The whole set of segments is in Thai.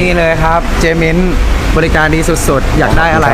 นี่เลยครับเจมินบริการดีสุดๆ อยากได้อะไร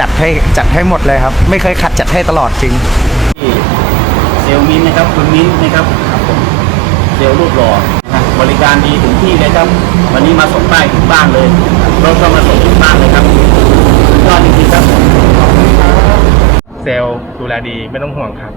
จัดให้จัดให้หมดเลยครับ ไม่เคยขัดจัดให้ตลอดจริงที่เซลล์มิ้นท์นะครับคุณมิ้นท์นะครับครับผมเซลล์รูปหล่อนะบริการดีถึงที่เลยครับ วันนี้มาส่งป้ายถึงบ้านเลยรถก็มาส่งถึงบ้านเลยครับสุดยอดจริงๆครับ เซลล์ดูแลดีไม่ต้องห่วงครับ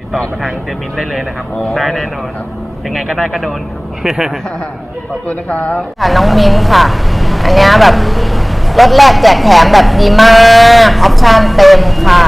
ติดต่อมาทางเจมินได้เลยนะครับ อ๋อได้แน่นอนครับ ยังไงก็ได้ก็โดนครับ ขอบคุณนะครับ ค่ะน้องมิ้นท์ค่ะ อันเนี้ยแบบรถแรกแจกแถมแบบดีมาก ออปชั่นเต็มค่ะ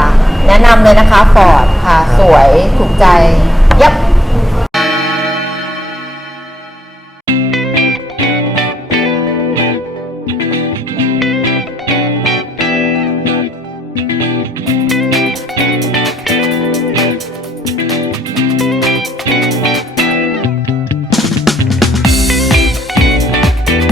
แนะนำเลยนะคะฟอร์ดค่ะ สวยถูกใจ ยับ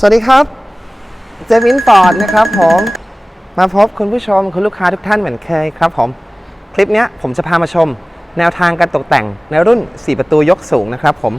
สวัสดีครับ เจมินฟอร์ดนะครับผมมาพบคุณผู้ชมคุณลูกค้าทุกท่านเหมือนเคยครับผม คลิปนี้ผมจะพามาชม แนวทางการตกแต่งในรุ่น 4 ประตูยกสูงนะครับผม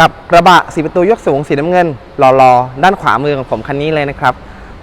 กับกระบะ 4 ประตูยกสูงสีน้ำเงินหล่อๆด้านขวามือของผมคันนี้เลยนะครับ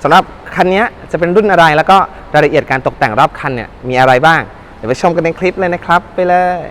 สำหรับคันนี้จะเป็นรุ่นอะไรแล้วก็รายละเอียดการตกแต่งรอบคันเนี่ยมีอะไรบ้าง เดี๋ยวไปชมกันในคลิปเลยนะครับ ไปเลย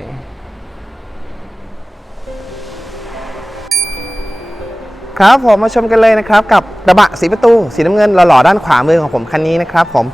ครับผมมาชมกันเลยนะครับกับกระบะสีประตูสีน้ำเงินหล่อๆด้านขวามือของผมคันนี้นะครับผม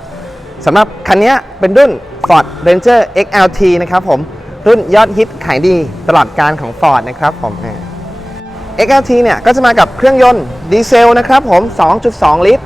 สำหรับคันนี้เป็นรุ่น Ford Ranger XLT นะครับผมรุ่นยอดฮิตขายดีตลอดการของ Ford นะครับผม XLT เนี่ยก็จะมากับเครื่องยนต์ดีเซลนะครับผม 2.2 ลิตร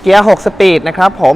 เกียร์ 6 สปีดนะครับผม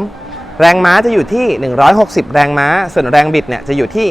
แรงม้าจะอยู่ที่ 160 แรงม้า ส่วนแรงบิดเนี่ยจะอยู่ที่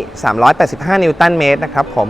385 นิวตันเมตรนะครับผม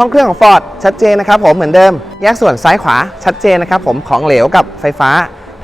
ห้องเครื่องของ Ford ชัดเจนนะครับผมเหมือนเดิม แยกส่วนซ้ายขวาชัดเจนนะครับผมของเหลวกับไฟฟ้า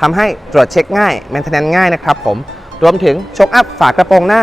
ทำให้ตรวจเช็คง่ายแมนเทนแนนง่ายนะครับผมรวมถึงโชคอัพฝากระโปรงหน้า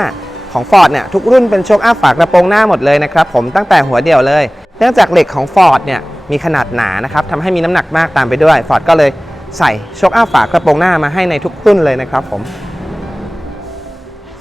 ของ Ford เนี่ยทุกรุ่นเป็นโชคอัพฝากระโปรงหน้าหมดเลยนะครับผมตั้งแต่หัวเดียวเลย เนื่องจากเหล็กของ Ford เนี่ยมีขนาดหนานะครับทำให้มีน้ำหนักมากตามไปด้วย Ford ก็เลยใส่โชคอัพฝากระโปรงหน้ามาให้ในทุกรุ่นเลยนะครับผม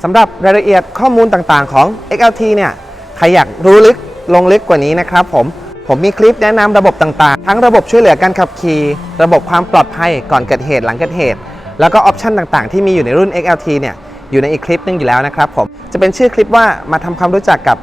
สำหรับรายละเอียดข้อมูลต่างๆของ XLT เนี่ยใครอยากรู้ลึก ลงลึกกว่านี้นะครับผมผมมีคลิปแนะนำระบบต่างๆ ทั้งระบบช่วยเหลือการขับขี่ ระบบความปลอดภัยก่อนเกิดเหตุหลังเกิดเหตุ แล้วก็ออปชันต่างๆ ที่มีอยู่ในรุ่น XLT เนี่ยอยู่ในอีกคลิปนึงอยู่แล้วนะครับผมจะเป็นชื่อคลิปว่ามาทำความรู้จักกับ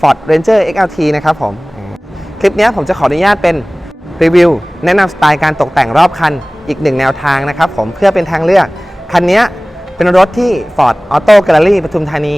Ford Ranger XLT นะครับผมคลิปนี้ผมจะขออนุญาตเป็นรีวิวแนะนำสไตล์การตกแต่งรอบคันอีกหนึ่งแนวทางนะครับผมเพื่อเป็นทางเลือก คันนี้เป็นรถที่ Ford Auto Gallery ปทุมธานี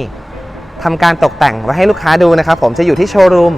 ทำการตกแต่งไว้ให้ลูกค้าดูนะครับผมจะอยู่ที่โชว์รูม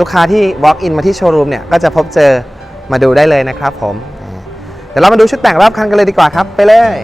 ลูกค้าที่ walk in มาที่โชว์รูมเนี่ยก็จะพบเจอมาดูได้เลยนะครับผม เดี๋ยวเรามาดูชุดแต่งรอบคันกันเลยดีกว่าครับ ไปเลย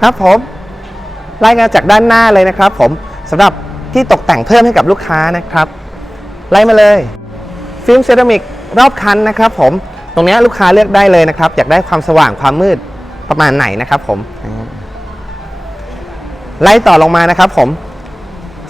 ครับผมรายงานจากด้านหน้าเลยนะครับผมสำหรับที่ตกแต่งเพิ่มให้กับลูกค้านะครับ ไล่มาเลย ฟิล์มเซรามิกรอบคันนะครับผมตรงนี้ลูกค้าเลือกได้เลยนะครับ อยากได้ความสว่างความมืด ประมาณไหนนะครับผมไล่ต่อลงมานะครับผม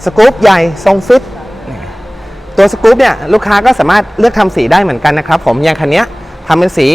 สกู๊ปใหญ่ทรงฟิตตัวสกู๊ปเนี่ยลูกค้าก็สามารถเลือกทำสีได้เหมือนกันนะครับผมอย่างคันนี้ทำเป็นสี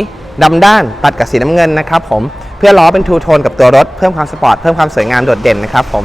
ดำด้านตัดกับสีน้ำเงินนะครับผมเพื่อล้อเป็นทูโทนกับตัวรถเพิ่มความสปอร์ตเพิ่มความสวยงามโดดเด่นนะครับผม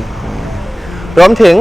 รวมถึง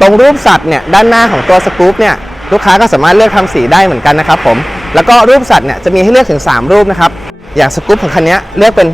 ตรงรูปสัตว์เนี่ยด้านหน้าของตัวสกู๊ปเนี่ยลูกค้าก็สามารถเลือกทำสีได้เหมือนกันนะครับผมแล้วก็รูปสัตว์เนี่ยจะมีให้เลือกถึง 3 รูปนะครับ อย่างสกู๊ปของคันเนี้ยเลือกเป็น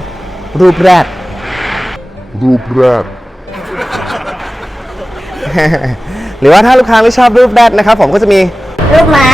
รูปแรก รูปแรก หรือว่าถ้าลูกค้าไม่ชอบรูปแรกนะครับ ผมก็จะมีลูกม้า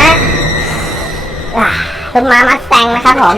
อะลูกม้ามัสแตงนะครับผม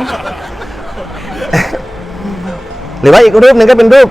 หรือว่าอีกรูปหนึ่งก็เป็นรูป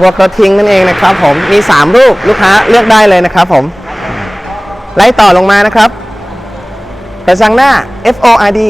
วัวกระทิงนั่นเองนะครับ ผมมี 3 รูปลูกค้าเลือกได้เลยนะครับผมไล่ต่อลงมานะครับกระจังหน้า FORD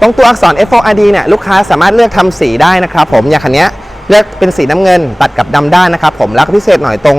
ตรงตัวอักษร FORD เนี่ยลูกค้าสามารถเลือกทำสีได้นะครับผมอย่างคันนี้เลือกเป็นสีน้ำเงินตัดกับดำด้านนะครับผมแล้วก็พิเศษหน่อยตรง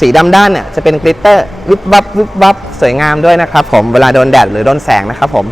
สีดำด้านเนี่ยจะเป็นกลิตเตอร์วิบวับวิบวับสวยงามด้วยนะครับผมเวลาโดนแดดหรือโดนแสงนะครับผม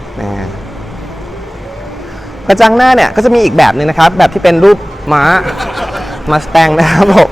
กระจังหน้าเนี่ยก็จะมีอีกแบบหนึ่งนะครับ แบบที่เป็นรูปม้ามาสแตงนะครับผม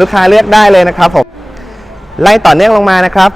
ลูกค้าเลือกได้เลยนะครับผมไล่ต่อเนื่องลงมานะครับ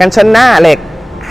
กันชนหน้าเหล็ก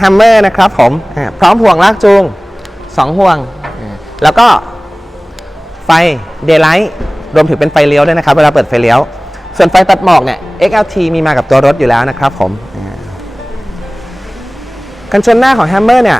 ฮมเมอร์นะครับผมพร้อมห่วงลากจูง 2 ห่วง แล้วก็ไฟ daylight รวมถึงเป็นไฟเลี้ยวด้วยนะครับ เวลาเปิดไฟเลี้ยว ส่วนไฟตัดหมอกเนี่ย XLT มีมากับตัวรถอยู่แล้วนะครับผมกันชนหน้าของ Hammer เนี่ย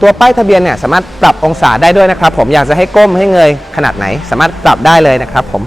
ตัวป้ายทะเบียนเนี่ยสามารถปรับองศาได้ด้วยนะครับ ผมอยากจะให้ก้มให้เงยขนาดไหน สามารถปรับได้เลยนะครับผม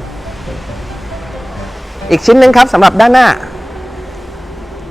อีกชิ้นหนึ่งครับสำหรับด้านหน้า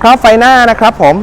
ครอบไฟหน้านะครับผม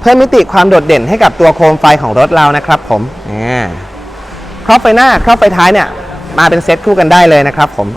เพิ่มมิติความโดดเด่นให้กับตัวโคมไฟของรถเรานะครับผมอ่าครอบไฟหน้าครอบไฟท้ายเนี่ยมาเป็นเซตคู่กันได้เลยนะครับผม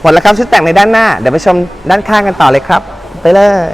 หมดแล้วครับชุดแต่งในด้านหน้า เดี๋ยวไปชมด้านข้างกันต่อเลยครับ ไปเลย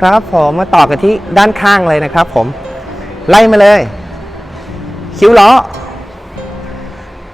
ครับผมมาต่อกันที่ด้านข้างเลยนะครับผม ไล่มาเลย คิ้วล้อ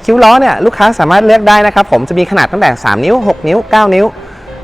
คิ้วล้อเนี่ยลูกค้าสามารถเลือกได้นะครับผมจะมีขนาดตั้งแต่ 3 นิ้ว 6 นิ้ว 9 นิ้ว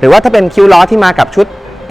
หรือว่าถ้าเป็นคิวล้อที่มากับชุด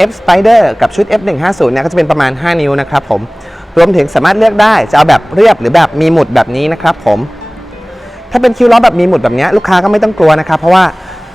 F Spider กับชุด F150 เนี่ยก็จะเป็นประมาณ 5 นิ้วนะครับผมรวมถึงสามารถเลือกได้จะเอาแบบเรียบหรือแบบมีหมุดแบบนี้นะครับผมถ้าเป็นคิวล้อแบบมีหมุดแบบนี้ลูกค้าก็ไม่ต้องกลัวนะครับเพราะว่า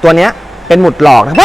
ตัวเนี้ยเป็นหมุดหลอกนะ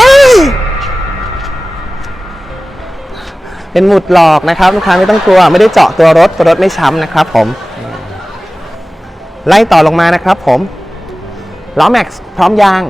เป็นหมุดหลอกนะครับลูกค้าไม่ต้องกลัวไม่ได้เจาะตัวรถตัวรถไม่ช้ำนะครับผมไล่ต่อลงมานะครับผมล้อแม็กซ์พร้อมยาง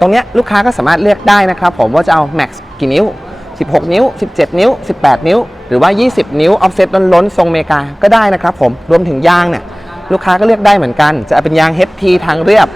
ตรงนี้ลูกค้าก็สามารถเลือกได้นะครับผมว่าจะเอาแม็กซ์กี่นิ้ว 16 นิ้ว 17 นิ้ว 18 นิ้ว หรือว่า 20 นิ้วออฟเซ็ตล้นๆทรงเมกาก็ได้นะครับผมรวมถึงยางเนี่ยลูกค้าก็เลือกได้เหมือนกัน จะเป็นยาง HT ทางเรียบ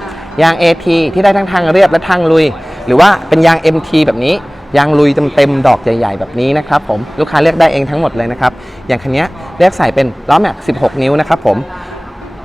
ยาง AT ที่ได้ทั้งทางเรียบและทางลุย หรือว่าเป็นยาง MT แบบนี้ยางลุยเต็มๆดอกใหญ่ ๆ แบบนี้นะครับผมลูกค้าเลือกได้เองทั้งหมดเลยนะครับอย่างคันนี้เลือกใส่เป็นล้อแม็ก 16 นิ้วนะครับผม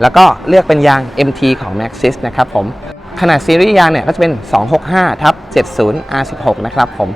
แล้วก็เลือกเป็นยาง MT ของ Maxxis นะครับผม ขนาดซีรีส์ยางเนี่ยก็จะเป็น 265ทับ70 R16 นะครับผม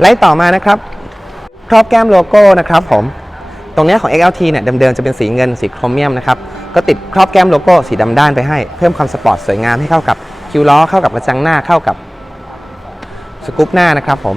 ไล่ต่อมานะครับ ครอบแก้มโลโก้นะครับผม ตรงเนี้ยของ XLT เนี่ยเดิมๆจะเป็นสีเงินสีโครเมียมนะครับ ก็ติดครอบแก้มโลโก้สีดำด้านไปให้ เพิ่มความสปอร์ตสวยงามให้เข้ากับคิวล้อเข้ากับกระจังหน้าเข้ากับสกู๊ปหน้านะครับผม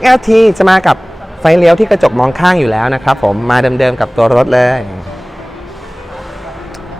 XLT จะมากับไฟเลี้ยวที่กระจกมองข้างอยู่แล้วนะครับผมมาเดิมๆกับตัวรถเลย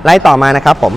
ไล่ต่อมานะครับผม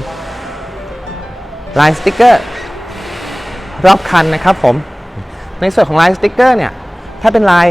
ลายสติกเกอร์รอบคันนะครับผม ในส่วนของลายสติกเกอร์เนี่ย ถ้าเป็นลาย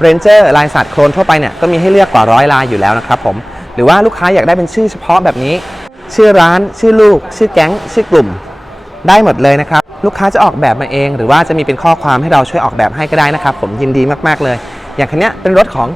เรนเจอร์ลายสัตว์โครนทั่วไปเนี่ย ก็มีให้เลือกกว่าร้อยลายอยู่แล้วนะครับผม หรือว่าลูกค้าอยากได้เป็นชื่อเฉพาะแบบนี้ ชื่อร้าน ชื่อลูก ชื่อแก๊ง ชื่อกลุ่ม ได้หมดเลยนะครับ ลูกค้าจะออกแบบมาเอง หรือว่าจะมีเป็นข้อความให้เราช่วยออกแบบให้ก็ได้นะครับ ผมยินดีมากๆเลย อย่างคันนี้เป็นรถของ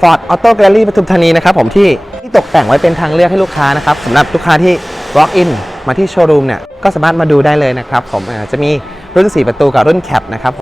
Ford Auto Gallery ปทุมธานีนะครับผมที่ ตกแต่งไว้เป็นทางเลือกให้ลูกค้านะครับสำหรับลูกค้าที่ walk in มาที่โชว์รูมเนี่ยก็สามารถมาดูได้เลยนะครับผมจะมีรุ่น 4 ประตูกับรุ่นแคปนะครับ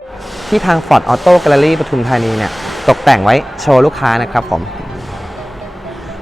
ที่ทาง Ford Auto Gallery ปทุมธานีเนี่ยตกแต่งไว้โชว์ลูกค้านะครับผม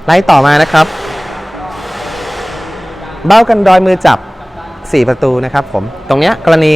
ไล่ต่อมานะครับ เบ้ากันรอยมือจับ 4 ประตูนะครับผมตรงเนี้ยกรณี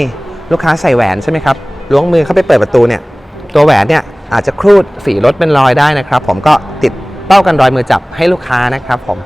ลูกค้าใส่แหวนใช่ไหมครับล้วงมือเข้าไปเปิดประตูเนี่ยตัวแหวนเนี่ยอาจจะครูดสีรถเป็นรอยได้นะครับ ผมก็ติด เป้ากันรอยมือจับให้ลูกค้านะครับผม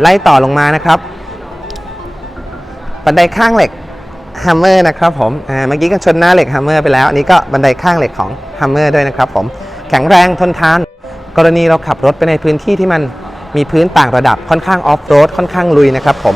ไล่ต่อลงมานะครับ บันไดข้างเหล็กฮัมเมอร์นะครับผมเมื่อกี้กันชนหน้าเหล็กฮัมเมอร์ไปแล้วอันนี้ก็บันไดข้างเหล็กของฮัมเมอร์ด้วยนะครับผมแข็งแรงทนทาน กรณีเราขับรถไปในพื้นที่ที่มันมีพื้นต่างระดับค่อนข้างออฟโรดค่อนข้างลุยนะครับผม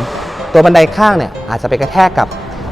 ตัวบันไดข้างเนี่ยอาจจะไปกระแทกกับ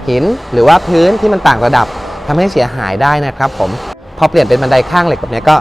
หิน หรือว่าพื้นที่มันต่างระดับทำให้เสียหายได้นะครับผมพอเปลี่ยนเป็นบันไดข้างเหล็กแบบนี้ก็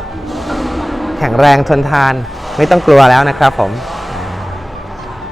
ข็งแรงทนทานไม่ต้องกลัวแล้วนะครับผม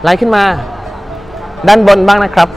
ไล่ขึ้นมา ด้านบนบ้างนะครับ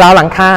ราวหลังคา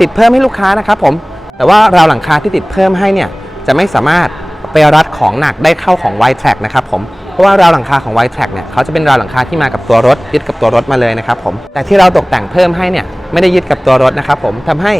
ติดเพิ่มให้ลูกค้านะครับผม แต่ว่าราวหลังคาที่ติดเพิ่มให้เนี่ยจะไม่สามารถไปรัดของหนักได้เข้าของ y t r a c k นะครับผมเพราะว่าราวหลังคาของ y t r a c k เนี่ยเขาจะเป็นราวหลังคาที่มากับตัวรถยึดกับตัวรถมาเลยนะครับผมแต่ที่เราตกแต่งเพิ่มให้เนี่ยไม่ได้ยึดกับตัวรถนะครับผมทำให้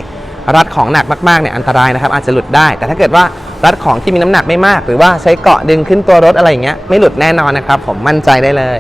รัดของหนักมากๆเนี่ยอันตรายนะครับอาจจะหลุดได้ แต่ถ้าเกิดว่ารัดของที่มีน้ำหนักไม่มาก หรือว่าใช้เกาะดึงขึ้นตัวรถอะไรอย่างเงี้ยไม่หลุดแน่นอนนะครับ ผมมั่นใจได้เลย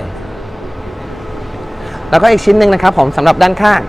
แล้วก็อีกชิ้นหนึ่งนะครับ ผมสำหรับด้านข้าง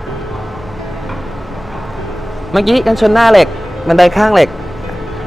เมื่อกี้กันชนหน้าเหล็กบันไดข้างเหล็ก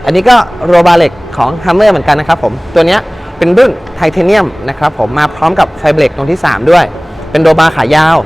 อันนี้ก็โรบาเหล็กของ Hammer เหมือนกันนะครับ ผมตัวเนี้ยเป็นรุ่นไทเทเนียมนะครับผมมาพร้อมกับไฟเบรกตรงที่ 3 ด้วย เป็นโรบาขายาว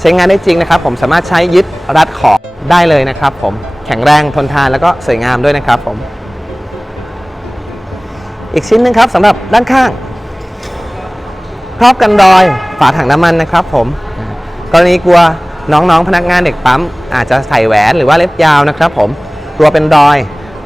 ใช้งานได้จริงนะครับ ผมสามารถใช้ยึดรัดของได้เลยนะครับ ผมแข็งแรงทนทานแล้วก็สวยงามด้วยนะครับ ผม อีกชิ้นหนึงครับสำหรับด้านข้างครอบกันรอยฝาถังน้ำมันนะครับ ผมกรณีกลัวน้องๆพนักงานเด็กปั๊มอาจจะใส่แหวนหรือว่าเล็บยาวนะครับ ผมตัวเป็นรอย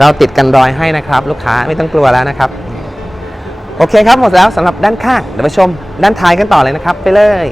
เราติดกันรอยให้นะครับ ลูกค้าไม่ต้องกลัวแล้วนะครับ โอเคครับหมดแล้วสำหรับด้านข้างเดี๋ยวไปชมด้านท้ายกันต่อเลยนะครับ ไปเลย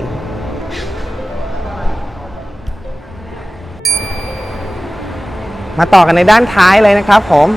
มาต่อกันในด้านท้ายเลยนะครับผม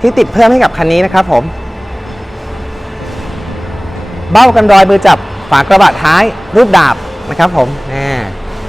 ที่ติดเพิ่มให้กับคันนี้นะครับผม เบ้ากันรอยมือจับฝากระบะท้ายรูปดาบนะครับผม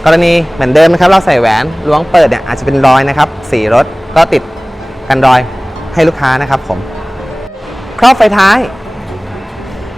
กรณีเหมือนเดิมนะครับ เราใส่แหวนล้วงเปิดเนี่ยอาจจะเป็นรอยนะครับ สีรถก็ติดกันรอยให้ลูกค้านะครับผม ครอบไฟท้าย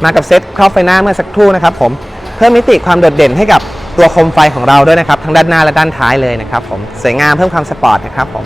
มากับเซ็ตครอบไฟหน้าเมื่อสักครู่นะครับผมเพิ่มมิติความโดดเด่นให้กับตัวโคมไฟของเราด้วยนะครับ ทั้งด้านหน้าและด้านท้ายเลยนะครับผมสวยงามเพิ่มความสปอร์ตนะครับผม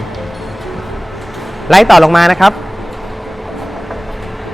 ไล่ต่อลงมานะครับ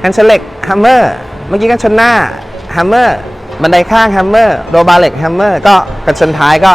กันชนเหล็กฮัมเมอร์เมื่อกี้กันชนหน้าฮัมเมอร์บันไดข้างฮัมเมอร์โรบาร์เหล็กฮัมเมอร์ก็กันชนท้ายก็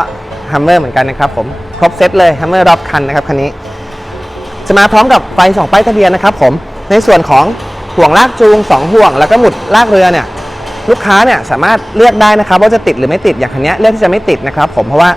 ฮัมเมอร์เหมือนกันนะครับผมครบเซตเลยฮัมเมอร์รอบคันนะครับคันนี้ จะมาพร้อมกับไฟสองป้ายทะเบียนนะครับผมในส่วนของห่วงลากจูง 2 ห่วง แล้วก็หมุดลากเรือเนี่ยลูกค้าเนี่ยสามารถเลือกได้นะครับว่าจะติดหรือไม่ติดอย่างคันนี้เลือกที่จะไม่ติดนะครับผมเพราะว่า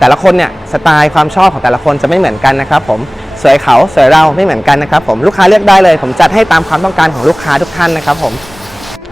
แต่ละคนเนี่ยสไตล์ความชอบของแต่ละคนจะไม่เหมือนกันนะครับผม สวยเขาสวยเราไม่เหมือนกันนะครับผมลูกค้าเลือกได้เลย ผมจัดให้ตามความต้องการของลูกค้าทุกท่านนะครับผม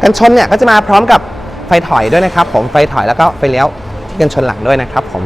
กันชนเนี่ยก็จะมาพร้อมกับไฟถอยด้วยนะครับ ผมไฟถอยแล้วก็ไฟเลี้ยวที่กันชนหลังด้วยนะครับผม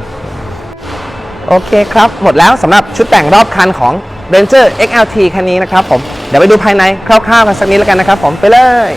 โอเคครับ หมดแล้วสำหรับชุดแต่งรอบคันของ Ranger XLT คันนี้นะครับผมเดี๋ยวไปดูภายในคร่าวๆกันสักนิดแล้วกันนะครับผมไปเลย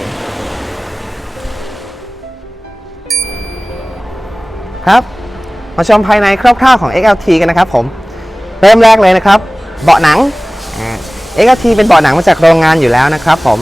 ครับ มาชมภายในคร่าวๆของ XLT กันนะครับผม เริ่มแรกเลยนะครับ เบาะหนังอ่า XLT เป็นเบาะหนังมาจากโรงงานอยู่แล้วนะครับผม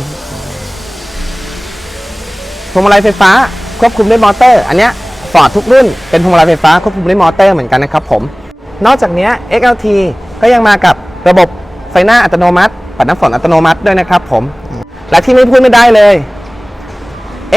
พวงมาลัยไฟฟ้าควบคุมด้วยมอเตอร์ อันเนี้ยฟอร์ดทุกรุ่นเป็นพวงมาลัยไฟฟ้าควบคุมด้วยมอเตอร์เหมือนกันนะครับผม นอกจากนี้ XLT ก็ยังมากับระบบไฟหน้าอัตโนมัติ ปัดน้ำฝนอัตโนมัติด้วยนะครับผม และที่ไม่พูดไม่ได้เลย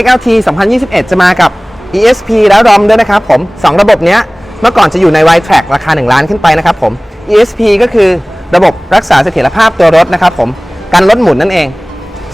XLT 2021 จะมากับ ESP แล้ว ROM ด้วยนะครับผม 2 ระบบนี้เมื่อก่อนจะอยู่ใน Y Track ราคา 1 ล้านขึ้นไปนะครับผม ESP ก็คือ ระบบรักษาเสถียรภาพตัวรถนะครับผมกันรถหมุนนั่นเอง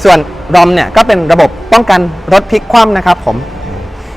ส่วน ROM เนี่ยก็เป็นระบบป้องกันรถพลิกคว่ำนะครับผม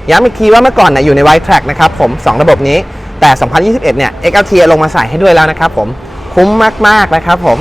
ย้ำอีกทีว่าเมื่อก่อนเนี่ยอยู่ใน Y Track นะครับผม 2 ระบบนี้แต่ 2021 เนี่ย XLT ลงมาใส่ให้ด้วยแล้วนะครับผมคุ้มมากๆนะครับผม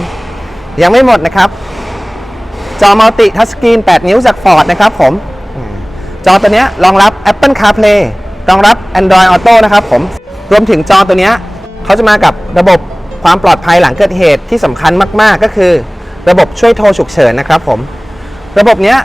ยังไม่หมดนะครับ จอมัลติทัชสกรีน 8 นิ้วจาก Ford นะครับผมจอตัวเนี้ยรองรับ Apple CarPlay รองรับ Android Auto นะครับผมรวมถึงจอตัวเนี้ยเขาจะมากับระบบ ความปลอดภัยหลังเกิดเหตุที่สำคัญมากๆก็คือ ระบบช่วยโทรฉุกเฉินนะครับผม ระบบเนี้ย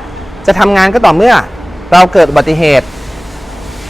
จะทำงานก็ต่อเมื่อเราเกิดอุบัติเหตุ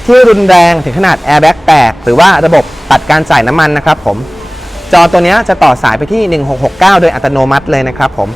ที่รุนแรงถึงขนาดแอร์แบ็กแตกหรือว่าระบบตัดการจ่ายน้ำมันนะครับผม จอตัวเนี้ยจะต่อสายไปที่ 1669 โดยอัตโนมัติเลยนะครับผม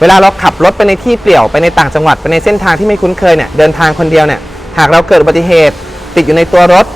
เวลาเราขับรถไปในที่เปลี่ยวไปในต่างจังหวัดไปในเส้นทางที่ไม่คุ้นเคยเนี่ยเดินทางคนเดียวเนี่ยหากเราเกิดอุบัติเหตุติดอยู่ในตัวรถ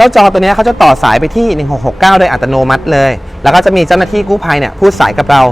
จ้าจอตัวนี้เขาจะต่อสายไปที่ 1669 โดยอัตโนมัติเลย แล้วก็จะมีเจ้าหน้าที่กู้ภัยเนี่ยพูดสายกับเรา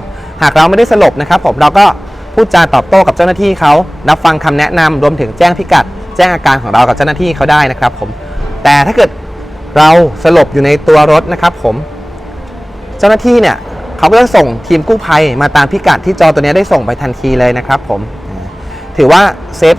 หากเราไม่ได้สลบนะครับผมเราก็พูดจาตอบโต้กับเจ้าหน้าที่เขารับฟังคำแนะนำรวมถึงแจ้งพิกัด แจ้งอาการของเรากับเจ้าหน้าที่เขาได้นะครับผมแต่ถ้าเกิดเราสลบอยู่ในตัวรถนะครับผม เจ้าหน้าที่เนี่ยเขาก็จะส่งทีมกู้ภัยมาตามพิกัดที่จอตัวนี้ได้ส่งไปทันทีเลยนะครับผมถือว่าเซฟ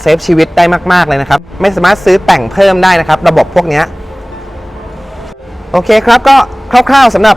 เซฟชีวิตได้มาก ๆ เลยนะครับ ไม่สามารถซื้อแต่งเพิ่มได้นะครับ ระบบพวกนี้โอเคครับก็คร่าว ๆสำหรับ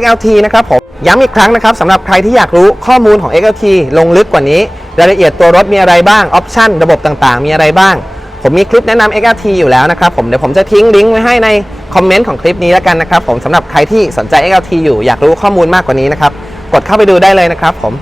XLT นะครับผมย้ำอีกครั้งนะครับสำหรับใครที่อยากรู้ข้อมูลของ XLT ลงลึกกว่านี้ รายละเอียดตัวรถมีอะไรบ้างออปชันระบบต่างๆ มีอะไรบ้าง ผมมีคลิปแนะนำ XLT อยู่แล้วนะครับผมเดี๋ยวผมจะทิ้งลิงก์ไว้ให้ในคอมเมนต์ของคลิปนี้แล้วกันนะครับผมสำหรับใครที่สนใจ XLT อยู่อยากรู้ข้อมูลมากกว่านี้นะครับกดเข้าไปดูได้เลยนะครับผม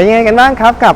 เป็นยังไงกันบ้างครับกับ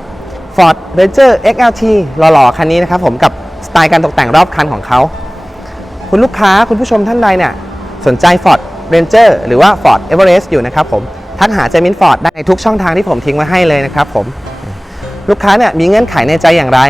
Ford Ranger XLT หล่อๆ คันนี้นะครับผมกับสไตล์การตกแต่งรอบคันของเขา คุณลูกค้าคุณผู้ชมท่านใดเนี่ยสนใจ Ford Ranger หรือว่า Ford Everest อยู่นะครับผมทักหาเจมินฟอร์ดได้ในทุกช่องทางที่ผมทิ้งไว้ให้เลยนะครับผมลูกค้าเนี่ยมีเงื่อนไขในใจอย่างไร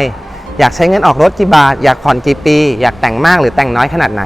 อยากใช้เงินออกรถกี่บาท อยากผ่อนกี่ปี อยากแต่งมากหรือแต่งน้อยขนาดไหน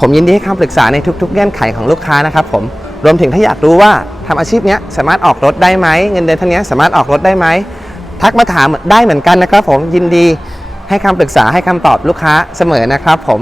ผมยินดีให้คำปรึกษาในทุกๆ เงื่อนไขของลูกค้านะครับผม รวมถึงถ้าอยากรู้ว่าทำอาชีพนี้สามารถออกรถได้ไหมเงินเดือนเท่านี้สามารถออกรถได้ไหมทักมาถามได้เหมือนกันนะครับ ผมยินดีให้คำปรึกษาให้คำตอบลูกค้าเสมอนะครับผม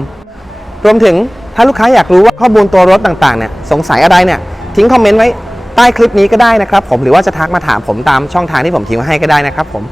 รวมถึงถ้าลูกค้าอยากรู้ว่าข้อมูลตัวรถต่างๆเนี่ยสงสัยอะไรเนี่ยทิ้งคอมเมนต์ไว้ใต้คลิปนี้ก็ได้นะครับ ผมหรือว่าจะทักมาถามผมตามช่องทางที่ผมทิ้งให้ก็ได้นะครับ ผม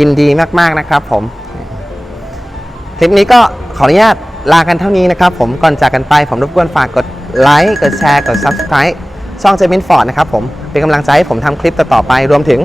ยินดีมากๆนะครับผมคลิปนี้ก็ขออนุญาตลากันเท่านี้นะครับ ผมก่อนจากกันไปผมรบกวนฝากกดไลค์กดแชร์กด Subscribe ช่องเจมินฟอร์ดนะครับผมเป็นกำลังใจให้ผมทำคลิปต่อๆไปรวมถึง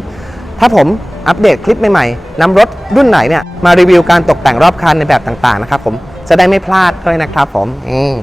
ถ้าผมอัปเดตคลิปใหม่ๆนำรถรุ่นไหนเนี่ยมารีวิวการตกแต่งรอบคันในแบบต่างๆนะครับผมจะได้ไม่พลาดด้วยนะครับผมอืม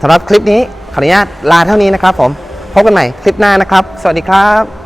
สำหรับคลิปนี้ขออนุญาตลาเท่านี้นะครับผมพบกันใหม่คลิปหน้านะครับ สวัสดีครับ